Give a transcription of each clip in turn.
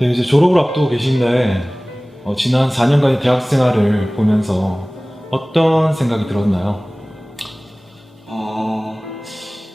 네, 이제 졸업을 앞두고 계신데 어, 지난 4년간의 대학 생활을 보면서 어떤 생각이 들었나요? 어,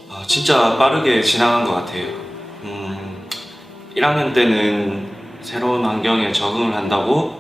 아, 진짜 빠르게 지나간 것 같아요. 음, 1학년 때는 새로운 환경에 적응을 한다고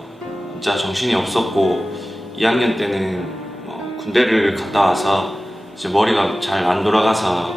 진짜 정신이 없었고, 2학년 때는 어, 군대를 갔다 와서 이제 머리가 잘 안 돌아가서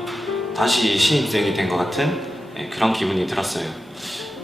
다시 신입생이 된 것 같은 예, 그런 기분이 들었어요.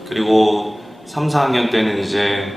그리고 3, 4학년 때는 이제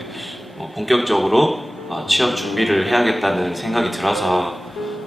어, 본격적으로 어, 취업 준비를 해야겠다는 생각이 들어서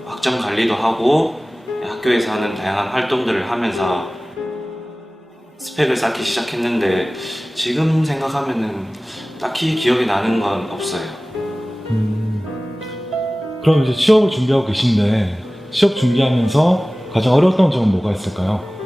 학점 관리도 하고 학교에서 하는 다양한 활동들을 하면서 스펙을 쌓기 시작했는데 지금 생각하면은 딱히 기억이 나는 건 없어요. 음, 그럼 이제 취업을 준비하고 계신데 취업 준비하면서 가장 어려웠던 점은 뭐가 있을까요?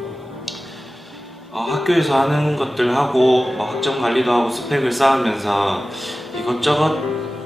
어, 학교에서 하는 것들 하고 뭐 학점 관리도 하고 스펙을 쌓으면서 이것저것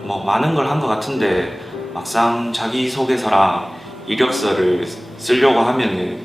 뭐 많은 걸 한 것 같은데 막상 자기 소개서랑 이력서를 쓰려고 하면은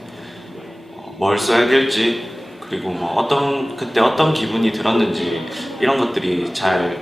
어, 뭘 써야 될지 그리고 뭐 어떤 그때 어떤 기분이 들었는지 이런 것들이 잘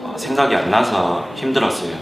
어, 생각이 안 나서 힘들었어요.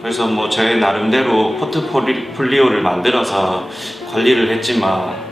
그래서 뭐제 나름대로 포트폴리오를 만들어서 관리를 했지만 이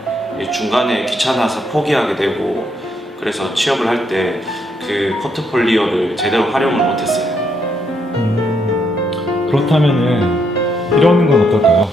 중간에 귀찮아서 포기하게 되고 그래서 취업을 할 때 그 포트폴리오를 제대로 활용을 못했어요. 음, 그렇다면은 이러는 건 어떨까요?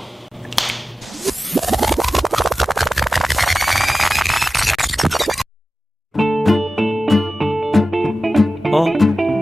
어?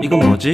이건 뭐지?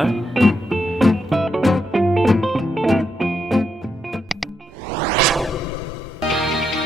경력 개발.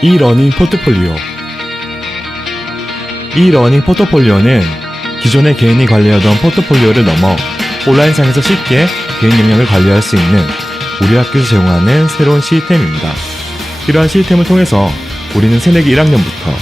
이 러닝 포트폴리오 이 러닝 포트폴리오는 기존의 개인이 관리하던 포트폴리오를 넘어 온라인상에서 쉽게 개인 역량을 관리할 수 있는 우리 학교에서 제공하는 새로운 시스템입니다. 이러한 시스템을 통해서 우리는 새내기 1학년부터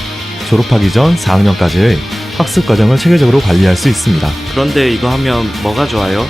졸업하기 전 4학년까지의 학습 과정을 체계적으로 관리할 수 있습니다. 그런데 이거 하면 뭐가 좋아요?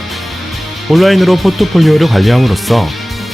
온라인으로 포트폴리오를 관리함으로써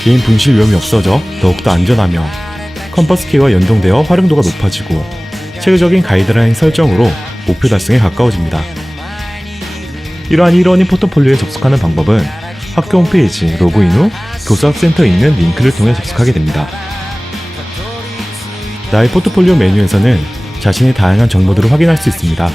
개인 분실 위험이 없어져 더욱더 안전하며 컴퍼스키와 연동되어 활용도가 높아지고 체계적인 가이드라인 설정으로 목표 달성에 가까워집니다. 이러한 이러니 포트폴리오에 접속하는 방법은 학교 홈페이지 로그인 후 교수학센터에 있는 링크를 통해 접속하게 됩니다. 나의 포트폴리오 메뉴에서는 자신의 다양한 정보들을 확인할 수 있습니다.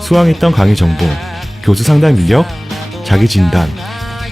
수강했던 강의 정보, 교수 상담 이력, 자기 진단,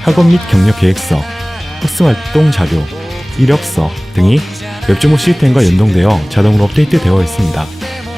학업 및 경력 계획서, 학습활동 자료, 이력서 등이 웹주모 시스템과 연동되어 자동으로 업데이트 되어 있습니다.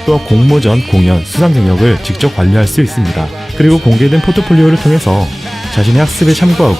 또 공모 전, 공연, 수상 경력을 직접 관리할 수 있습니다. 그리고 공개된 포트폴리오를 통해서 자신의 학습에 참고하고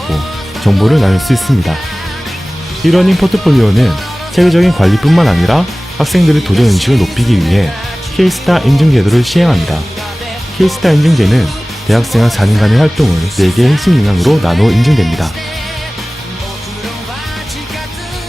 정보를 나눌 수 있습니다. 이러닝 포트폴리오는 체계적인 관리뿐만 아니라 학생들의 도전 인식을 높이기 위해 K스타 인증 제도를 시행합니다. K스타 인증제는 대학생활 4년간의 활동을 4개의 핵심 영향으로 나누어 인증됩니다.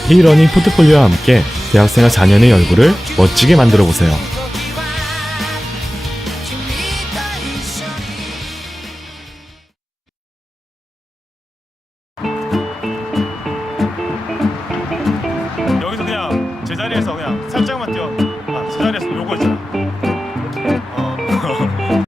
이 러닝 포트폴리오와 함께 대학생활 4년의 얼굴을 멋지게 만들어 보세요.